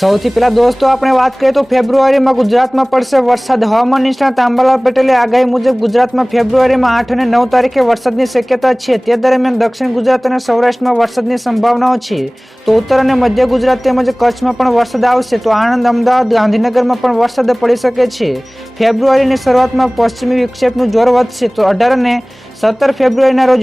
સૌથી પહેલા દોસ્તો, આપણે વાત કરીએ તો ફેબ્રુઆરીમાં ગુજરાતમાં પડશે વરસાદ. હવામાન નિષ્ણાત આંબાલાલ પટેલે આગાહી મુજબ ગુજરાતમાં ફેબ્રુઆરીમાં આઠ અને નવ તારીખે વરસાદની શક્યતા છે. તે દરમિયાન દક્ષિણ ગુજરાત અને સૌરાષ્ટ્રમાં વરસાદની સંભાવનાઓ છે. તો ઉત્તર અને મધ્ય ગુજરાત તેમજ કચ્છમાં પણ વરસાદ આવશે. તો આણંદ, અમદાવાદ, ગાંધીનગરમાં પણ વરસાદ પડી શકે છે. ફેબ્રુઆરીની શરૂઆતમાં પશ્ચિમી વિક્ષેપનું જોર વધશે. તો અઢાર અને સત્તર ફેબ્રુઆરીના રોજ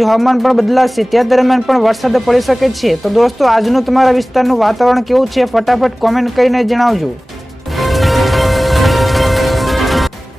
હવામાન પણ બદલાશે તે દરમિયાન પણ વરસાદ પડી શકે છે. તો દોસ્તો, આજનું તમારા વિસ્તારનું વાતાવરણ કેવું છે? ફટાફટ કોમેન્ટ કરીને જણાવજો.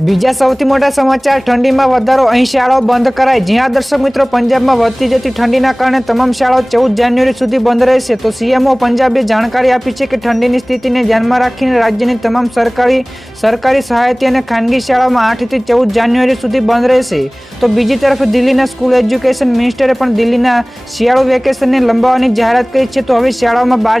બીજા સૌથી મોટા સમાચાર, ઠંડીમાં વધારો, અહીં શાળાઓ બંધ કરાય. જ્યાં દર્શક મિત્રો પંજાબમાં વધતી જતી ઠંડીના કારણે તમામ શાળાઓ ચૌદ જાન્યુઆરી સુધી બંધ રહેશે. તો સીએમઓ પંજાબે જાણકારી આપી છે કે ઠંડીની સ્થિતિને ધ્યાનમાં રાખીને રાજ્યની તમામ સરકારી સરકારી સહાયતી અને ખાનગી શાળાઓમાં આઠથી ચૌદ જાન્યુઆરી સુધી બંધ રહેશે. તો બીજી તરફ દિલ્હીના સ્કૂલ એજ્યુકેશન મિનિસ્ટરે પણ દિલ્હીના શિયાળુ વેકેશનને લંબાવવાની જાહેરાત કરી છે. તો હવે શાળાઓમાં બાર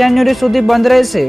જાન્યુઆરી સુધી બંધ રહેશે.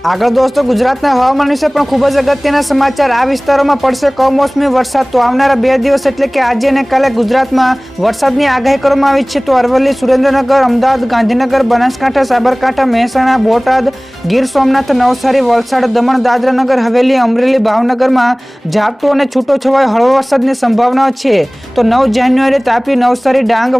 આગળ દોસ્તો, ગુજરાતના હવામાન વિશે પણ ખૂબ જ અગત્યના સમાચાર. આ વિસ્તારોમાં પડશે કમોસમી વરસાદ. તો આવનારા બે દિવસ એટલે કે આજે અને કાલે ગુજરાતમાં વરસાદની આગાહી કરવામાં આવી છે. તો અરવલ્લી, સુરેન્દ્રનગર, અમદાવાદ, ગાંધીનગર, બનાસકાંઠા, સાબરકાંઠા, મહેસાણા, બોટાદ, ગીર સોમનાથ, નવસારી, વલસાડ, દમણ, દાદરાનગર, હવેલી, અમરેલી, ભાવનગરમાં ઝાપટું અને છૂટો છવાયો હળવો વરસાદની સંભાવના છે. તો નવ જાન્યુઆરી તાપી, નવસારી, ડાંગ,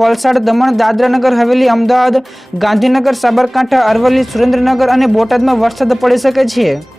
વલસાડ, દમણ, દાદરાનગર, હવેલી, અમદાવાદ, ગાંધીનગર, સાબરકાંઠા, અરવલ્લી, સુરેન્દ્રનગર અને બોટાદમાં વરસાદ પડી શકે છે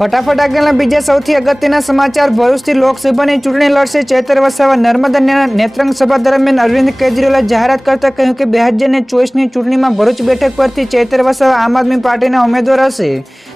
ફટાફટ આગળના બીજા સૌથી અગત્યના સમાચાર. ભરૂચથી લોકસભાની ચૂંટણી લડશે ચેતર વસાવા. નર્મદા નેત્રંગ સભા દરમિયાન અરવિંદ કેજરીવાલે જાહેરાત કરતા કહ્યું કે બે હજાર ચોવીસની ચૂંટણીમાં ભરૂચ બેઠક પરથી ચેતર વસાવા આમ આદમી પાર્ટીના ઉમેદવાર હશે.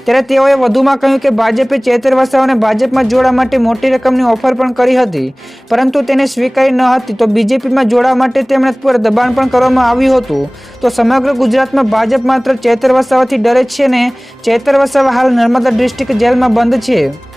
ત્યારે તેઓએ વધુમાં કહ્યું કે ભાજપે ચેતર વસાવાને ભાજપમાં જોડવા માટે મોટી રકમની ઓફર પણ કરી હતી. પરંતુ તેને સ્વીકારી ન હતી તો બીજેપીમાં જોડાવા માટે તેમણે પર દબાણ પણ કરવામાં આવ્યું હતું. તો સમગ્ર ગુજરાતમાં ભાજપ માત્ર ચેતર વસાવાથી ડરે છે ને? ચેતર વસાવા હાલ નર્મદા ડિસ્ટ્રિક્ટ જેલમાં બંધ છે.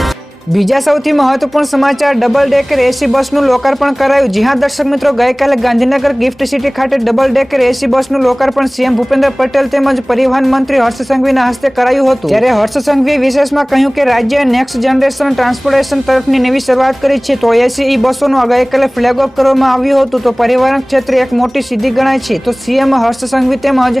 બીજા સૌથી મહત્વપૂર્ણ સમાચાર ડબલ ડેકર એસી બસનું લોકાર્પણ કરાયું. જી હા, દર્શક મિત્રો, ગઈકાલે ગાંધીનગર ગિફ્ટ સિટી ખાતે ડબલ ડેકર એસી બસનું લોકાર્પણ સીએમ ભૂપેન્દ્ર પટેલ તેમજ પરિવહન મંત્રી હર્ષ સંઘવીના હસ્તે કરાયું હતું. ત્યારે હર્ષ સંઘવીએ વિશેષમાં કહ્યું કે રાજ્યએ નેક્સ્ટ જનરેશન ટ્રાન્સપોર્ટેશન તરફની નવી શરૂઆત કરી છે, તો એસી ઈ બસોનું ગઈકાલે ફ્લેગ ઓફ કરવામાં આવ્યું હતું. તો પરિવહન ક્ષેત્રે એક મોટી સિદ્ધિ ગણાય છે. તો સીએમ હર્ષ સંઘવી તેમજ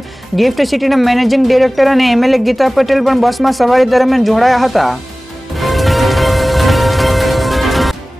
ગિફ્ટ સિટીના મેનેજિંગ ડિરેક્ટર અને એમએલએ ગીતા પટેલ પણ બસમાં સવારી દરમિયાન જોડાયા હતા.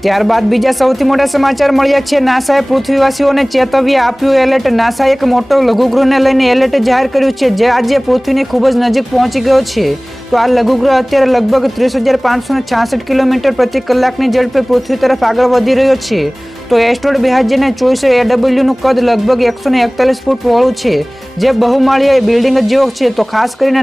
ત્યારબાદ બીજા સૌથી મોટા સમાચાર મળ્યા છે. નાસાએ પૃથ્વીવાસીઓને ચેતવ્ય આપ્યું. એલર્ટ, નાસાએ એક મોટો લઘુગ્રહને લઈને એલર્ટ જાહેર કર્યું છે. જે આજે પૃથ્વીની ખૂબ જ નજીક પહોંચી ગયો છે. તો આ લઘુગ્રહ અત્યારે લગભગ ત્રીસ હજાર પાંચસો છાસઠ કિલોમીટર પ્રતિ કલાકની ઝડપે પૃથ્વી તરફ આગળ વધી રહ્યો છે. તો એસ્ટ્રોડ બે હજાર ચોવીસો એડબલ્યુનું કદ લગભગ એકસો એકતાલીસ ફૂટ પહોળું છે. જે બહુમાળીય બિલ્ડિંગ જેવો છે. તો ખાસ કરીને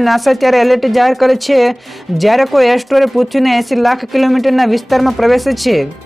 નાસા ત્યારે એલર્ટ જાહેર કરે છે. જ્યારે કોઈ એસ્ટ્રોડ પૃથ્વીને એસી લાખ કિલોમીટરના વિસ્તારમાં પ્રવેશે છે.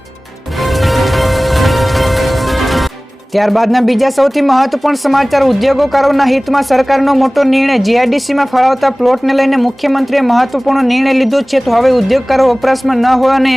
ત્યારબાદના બીજા સૌથી મહત્વપૂર્ણ સમાચાર ઉદ્યોગકારોના હિતમાં સરકારનો મોટો નિર્ણય. જીઆઈડીસીમાં ફાળવતા પ્લોટને લઈને મુખ્યમંત્રીએ મહત્વપૂર્ણ નિર્ણય લીધો છે. તો હવે ઉદ્યોગકારો વપરાશમાં ન હોય અને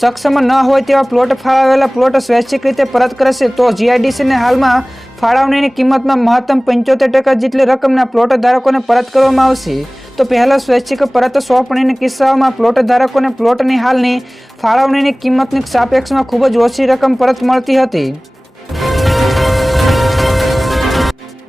સક્ષમ ન હોય તેવા પ્લોટ ફાળવેલા પ્લોટ સ્વૈચ્છિક રીતે પરત કરશે. તો જીઆઈડીસીને હાલમાં ફાળવણીની કિંમતમાં મહત્તમ પંચોતેર ટકા જેટલી રકમના પ્લોટ ધારકોને પરત કરવામાં આવશે. તો પહેલાં સ્વૈચ્છિક પરત સોંપણીના કિસ્સાઓમાં પ્લોટ ધારકોને પ્લોટની હાલની ફાળવણીની કિંમતની સાપેક્ષમાં ખૂબ જ ઓછી રકમ પરત મળતી હતી.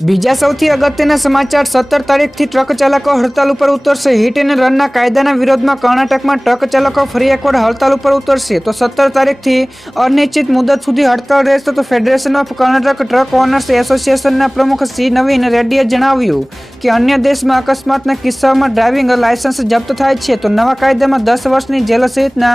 બીજા સૌથી અગત્યના સમાચાર, સત્તર તારીખથી ટ્રક ચાલકો હડતાલ ઉપર ઉતરશે. હિટ એન્ડ રનના કાયદાના વિરોધમાં કર્ણાટકમાં ટ્રક ચાલકો ફરી એકવાર હડતાલ ઉપર ઉતરશે. તો સત્તર તારીખથી અનિશ્ચિત મુદત સુધી હડતાલ રહેશે તો federation of Karnataka truck owners એસોસિએશનના પ્રમુખ સી. નવીન રેડ્ડીએ જણાવ્યું કે અન્ય દેશમાં અકસ્માતના કિસ્સાઓમાં ડ્રાઇવિંગ લાયસન્સ જપ્ત થાય છે. તો નવા કાયદામાં દસ વર્ષની જેલ સહિતના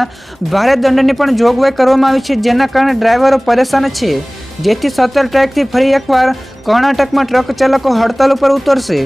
ભારે દંડની પણ જોગવાઈ કરવામાં આવી છે, જેના કારણે ડ્રાઈવરો પરેશાન છે. જેથી સત્તર ટ્રેકથી ફરી એકવાર કર્ણાટકમાં ટ્રક ચાલકો હડતાલ ઉપર ઉતરશે.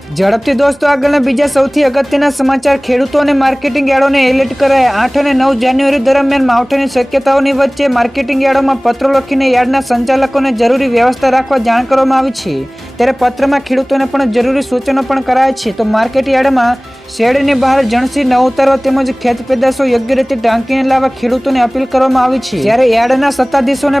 ઝડપથી દોસ્તો, આગળના બીજા સૌથી અગત્યના સમાચાર ખેડૂતો અને માર્કેટિંગ યાર્ડોને એલર્ટ કરાયા. આઠ અને નવ જાન્યુઆરી દરમિયાન માવઠાની શક્યતાઓની વચ્ચે માર્કેટિંગ યાર્ડોમાં પત્રો લખીને યાર્ડના સંચાલકોને જરૂરી વ્યવસ્થા રાખવા જાણ કરવામાં આવી છે. ત્યારે પત્રમાં ખેડૂતોને પણ જરૂરી સૂચનો પણ કરાયા છે. તો માર્કેટ યાર્ડમાં શેડની બહાર જણસી ન ઉતારવા તેમજ ખેત પેદાશો યોગ્ય રીતે ઢાંકીને લાવવા ખેડૂતોને અપીલ કરવામાં આવી છે. જ્યારે યાર્ડના સત્તાધીશોને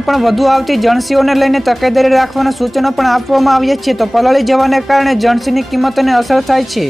પણ વધુ આવતી જણસીઓને લઈને તકેદારી રાખવાના સૂચનો પણ આપવામાં આવ્યા છે, તો પલળી જવાને કારણે જણસીની કિંમતોને અસર થાય છે.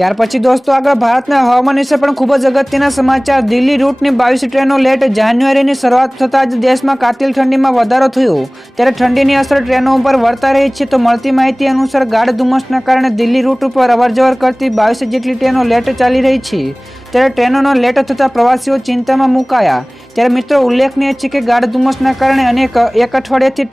ત્યાર પછી દોસ્તો આગળ ભારતના હવામાન વિશે પણ ખૂબ જ અગત્યના સમાચાર. દિલ્હી રૂટની બાવીસ ટ્રેનો લેટ જાન્યુઆરીની શરૂઆત થતાં જ દેશમાં કાતિલ ઠંડીમાં વધારો થયો. ત્યારે ઠંડીની અસર ટ્રેનો ઉપર વર્તા રહી છે તો મળતી માહિતી અનુસાર ગાઢ ધુમ્મસના કારણે દિલ્હી રૂટ ઉપર અવરજવર કરતી બાવીસ જેટલી ટ્રેનો લેટ ચાલી રહી છે. ત્યારે ટ્રેનોનો લેટ થતાં પ્રવાસીઓ ચિંતામાં મુકાયા. ત્યારે મિત્રો ઉલ્લેખનીય છે કે ગાઢ ધુમ્મસના કારણે અનેક એક અઠવાડિયાથી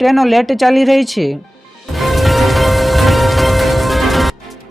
ટ્રેનો લેટ ચાલી રહી છે.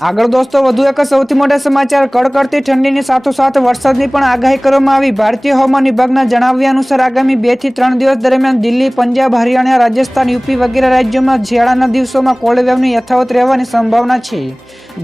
આગળ દોસ્તો, વધુ એક સૌથી મોટા સમાચાર. કડકડતી ઠંડીની સાથોસાથ વરસાદની પણ આગાહી કરવામાં આવી. ભારતીય હવામાન વિભાગના જણાવ્યા અનુસાર આગામી બેથી ત્રણ દિવસ દરમિયાન દિલ્હી, પંજાબ, હરિયાણા, રાજસ્થાન, યુપી વગેરે રાજ્યોમાં શિયાળાના દિવસોમાં કોલ્ડ યથાવત રહેવાની સંભાવના છે.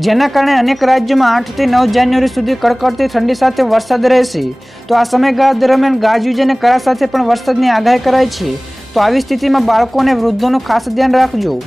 જેના કારણે અનેક રાજ્યોમાં આઠથી નવ જાન્યુઆરી સુધી કડકડતી ઠંડી સાથે વરસાદ રહેશે. તો આ સમયગાળા દરમિયાન ગાજવીજ અને કરા સાથે પણ વરસાદની આગાહી કરાઈ છે. તો આવી સ્થિતિમાં બાળકો અને વૃદ્ધોનું ખાસ ધ્યાન રાખજો.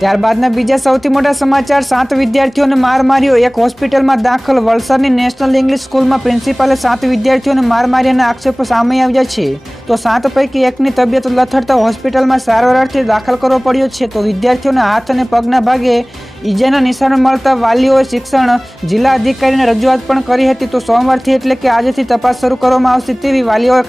ત્યારબાદના બીજા સૌથી મોટા સમાચાર, સાત વિદ્યાર્થીઓને માર માર્યો. એક હોસ્પિટલમાં દાખલ વલસાડની નેશનલ ઇંગ્લિશ સ્કૂલમાં પ્રિન્સિપાલે સાત વિદ્યાર્થીઓને માર માર્યાના આક્ષેપો સામે આવ્યા છે. તો સાત પૈકી એકની તબિયત લથડતા હોસ્પિટલમાં સારવાર અર્થે દાખલ કરવો પડ્યો છે. તો વિદ્યાર્થીઓના હાથ અને પગના ભાગે ઈજાના નિશાન મળતા વાલીઓએ શિક્ષણ જિલ્લા અધિકારીને રજૂઆત પણ કરી હતી. તો સોમવારથી એટલે કે આજથી તપાસ શરૂ કરવામાં આવશે તેવી વાલીઓએ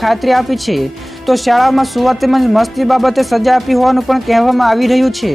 ખાતરી આપી છે. તો શાળામાં સુવા તેમજ મસ્તી બાબતે સજા આપી હોવાનું પણ કહેવામાં આવી રહ્યું છે.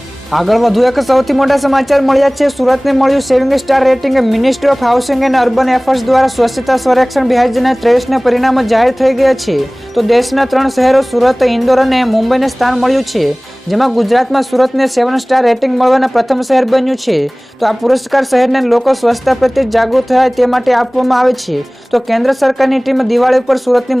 આગળ વધુ એક સૌથી મોટા સમાચાર મળ્યા છે. સુરતને મળ્યું saving star rating ministry of housing and urban affairs દ્વારા સ્વચ્છતા સંરક્ષણ બે હજાર ત્રેવીસના પરિણામો જાહેર થઈ ગયા છે. તો દેશના ત્રણ શહેરો સુરત, ઇન્દોર અને મુંબઈને સ્થાન મળ્યું છે. જેમાં ગુજરાતમાં સુરતને સેવન સ્ટાર રેટિંગ મળવાના પ્રથમ શહેર બન્યું છે. તો આ પુરસ્કાર શહેરને લોકો સ્વચ્છતા પ્રત્યે જાગૃત થાય તે માટે આપવામાં આવે છે. તો કેન્દ્ર સરકારની ટીમ દિવાળી ઉપર સુરતની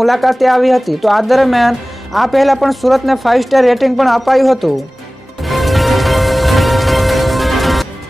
મુલાકાતે આવી હતી. તો આ દરમિયાન આ પહેલાં પણ સુરતને ફાઇવ સ્ટાર રેટિંગ પણ અપાયું હતું.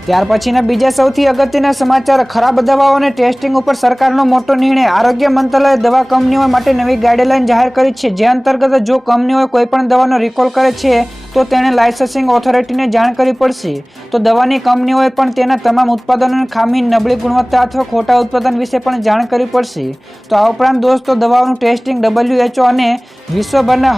ત્યાર પછીના બીજા સૌથી અગત્યના સમાચાર, ખરાબ દવાઓ અને ટેસ્ટિંગ ઉપર સરકારનો મોટો નિર્ણય. આરોગ્ય મંત્રાલયે દવા કંપનીઓ માટે નવી ગાઈડલાઈન જાહેર કરી છે. જે અંતર્ગત જો કંપનીઓએ કોઈપણ દવાનો રિકોલ કરે છે, તો તેણે લાયસન્સિંગ ઓથોરિટીને જાણ કરવી પડશે. તો દવાની કંપનીઓએ પણ તેના તમામ ઉત્પાદનોની ખામી, નબળી ગુણવત્તા અથવા ખોટા ઉત્પાદન વિશે પણ જાણ કરવી પડશે. તો આ ઉપરાંત દોસ્તો, દવાઓનું ટેસ્ટિંગ ડબલ્યુએચઓ અને વિશ્વભરના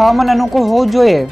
હવામાન અનુકૂળ હોવું જોઈએ.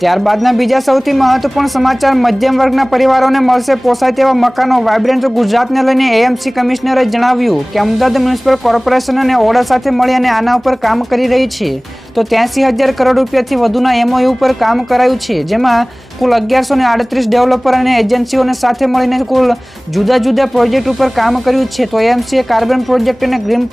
ત્યારબાદના બીજા સૌથી મહત્વપૂર્ણ સમાચાર, મધ્યમ વર્ગના પરિવારોને મળશે પોસાય તેવા મકાનો. વાઇબ્રન્ટ ગુજરાતને લઈને એએમસી કમિશનરે જણાવ્યું કે અમદાવાદ મ્યુનિસિપલ કોર્પોરેશન અને ઓડા સાથે મળી અને આના ઉપર કામ કરી રહી છે. તો ત્યાંસી હજાર કરોડ રૂપિયાથી વધુના એમઓયુ ઉપર કામ કરાયું છે, જેમાં કુલ અગિયારસો ને આડત્રીસ ડેવલપર અને એજન્સીઓને સાથે મળીને કુલ જુદા જુદા પ્રોજેક્ટ ઉપર કામ કર્યું છે. તો એમસીએ કાર્બન પ્રોજેક્ટ અને ગ્રીન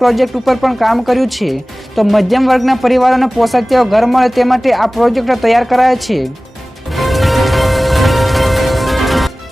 પ્રોજેક્ટ ઉપર પણ કામ કર્યું છે. તો મધ્યમ વર્ગના પરિવારોને પોસાય તેવા ઘર મળે તે માટે આ પ્રોજેક્ટ તૈયાર કરાયા છે.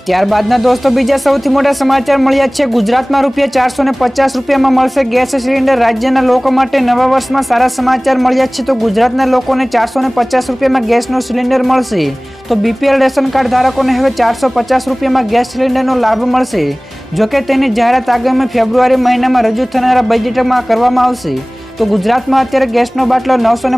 ત્યારબાદના દોસ્તો, બીજા સૌથી મોટા સમાચાર મળ્યા છે. ગુજરાતમાં રૂપિયા ચારસો પચાસ રૂપિયામાં મળશે ગેસ સિલિન્ડર. રાજ્યના લોકો માટે નવા વર્ષમાં સારા સમાચાર મળ્યા છે. તો ગુજરાતના લોકોને ચારસો પચાસ રૂપિયામાં ગેસનો સિલિન્ડર મળશે. તો બીપીએલ રેશન કાર્ડ ધારકોને હવે ચારસો પચાસ રૂપિયામાં ગેસ સિલિન્ડરનો લાભ મળશે. જોકે તેની જાહેરાત આગામી ફેબ્રુઆરી મહિનામાં રજૂ થનારા બજેટમાં કરવામાં આવશે. તો ગુજરાતમાં અત્યારે ગેસનો બાટલો નવસો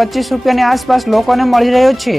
પચીસ રૂપિયાની આસપાસ લોકોને મળી રહ્યો છે.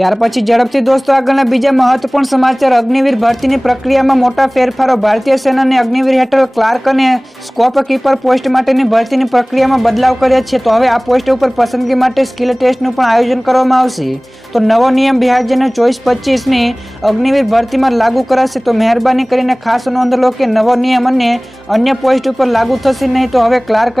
ત્યાર પછી ઝડપથી દોસ્તો આગળના બીજા મહત્વપૂર્ણ સમાચાર. અગ્નિવીર ભરતીની પ્રક્રિયામાં મોટા ફેરફારો. ભારતીય સેનાને અગ્નિવીર હેઠળ ક્લાર્ક અને સ્કોપ કીપર પોસ્ટ માટેની ભરતીની પ્રક્રિયામાં બદલાવ કર્યા છે. તો હવે આ પોસ્ટ ઉપર પસંદગી માટે સ્કિલ ટેસ્ટનું પણ આયોજન કરવામાં આવશે. તો નવો નિયમ બે હજાર ચોવીસ પચીસની અગ્નિવીર ભરતીમાં લાગુ કરાશે. તો મહેરબાની કરીને ખાસ નોંધ લો કે નવો નિયમ અને અન્ય પોસ્ટ ઉપર લાગુ થશે નહીં. તો હવે ક્લાર્ક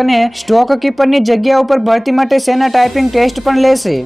અને સ્ટોક કીપરની જગ્યા ઉપર ભરતી માટે સેના ટાઈપિંગ ટેસ્ટ પણ લેશે.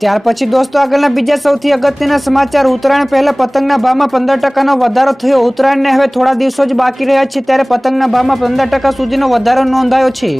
ત્યાર પછી દોસ્તો આગળના બીજા સૌથી અગત્યના સમાચાર. ઉત્તરાયણ પહેલા પતંગના ભાવમાં પંદર ટકાનો વધારો થયો. ઉત્તરાયણને હવે થોડા દિવસો જ બાકી રહ્યા છે ત્યારે પતંગના ભાવમાં પંદર ટકા સુધીનો વધારો નોંધાયો છે.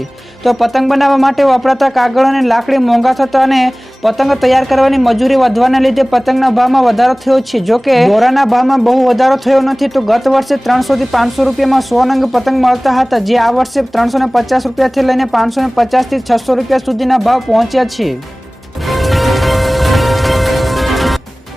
તો પતંગ બનાવવા માટે વપરાતા કાગળ અને લાકડી મોંઘા થતા અને પતંગ તૈયાર કરવાની મજૂરી વધવાના લીધે પતંગના ભાવમાં વધારો થયો છે. જોકે દોરાના ભાવમાં બહુ વધારો થયો નથી તો ગત વર્ષે ત્રણસો થી પાંચસો રૂપિયામાં સો નંગ પતંગ મળતા હતા જે આ વર્ષે ત્રણસો ને પચાસ રૂપિયાથી લઈને પાંચસો ને પચાસથી છસો રૂપિયા સુધીના ભાવ પહોંચ્યા છે.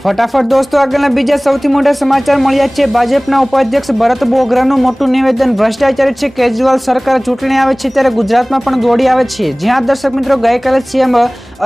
ફટાફટ દોસ્તો, આગળના બીજા સૌથી મોટા સમાચાર મળ્યા છે. ભાજપના ઉપાધ્યક્ષ ભરત બોગરાનું મોટું નિવેદન. ભ્રષ્ટાચાર છે. કેજરીવાલ સરકાર ચૂંટણી આવે છે ત્યારે ગુજરાતમાં પણ દોડી આવે છે. જ્યાં દર્શક મિત્રો ગઈકાલે સીએમ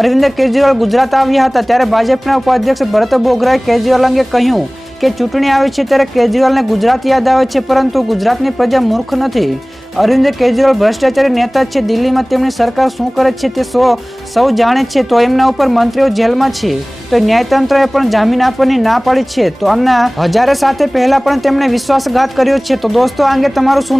અરવિંદ કેજરીવાલ ગુજરાત આવ્યા હતા ત્યારે ભાજપના ઉપાધ્યક્ષ ભરત બોગરાએ કેજરીવાલ અંગે કહ્યું કે ચૂંટણી આવે છે ત્યારે કેજરીવાલને ગુજરાત યાદ આવે છે, પરંતુ ગુજરાતની પ્રજા મૂર્ખ નથી. અરવિંદ કેજરીવાલ ભ્રષ્ટાચારી નેતા છે. દિલ્હીમાં તેમની સરકાર શું કરે છે તે સૌ સૌ જાણે છે. તો એમના ઉપર મંત્રીઓ જેલમાં છે. તો ન્યાયતંત્રએ પણ જામીન આપવાની ના પાડી છે. તો આમના હજારે સાથે પહેલા પણ તેમણે વિશ્વાસઘાત કર્યો છે. તો દોસ્તો, આ અંગે તમારું શું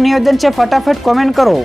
નિવેદન છે? ફટાફટ કોમેન્ટ કરો.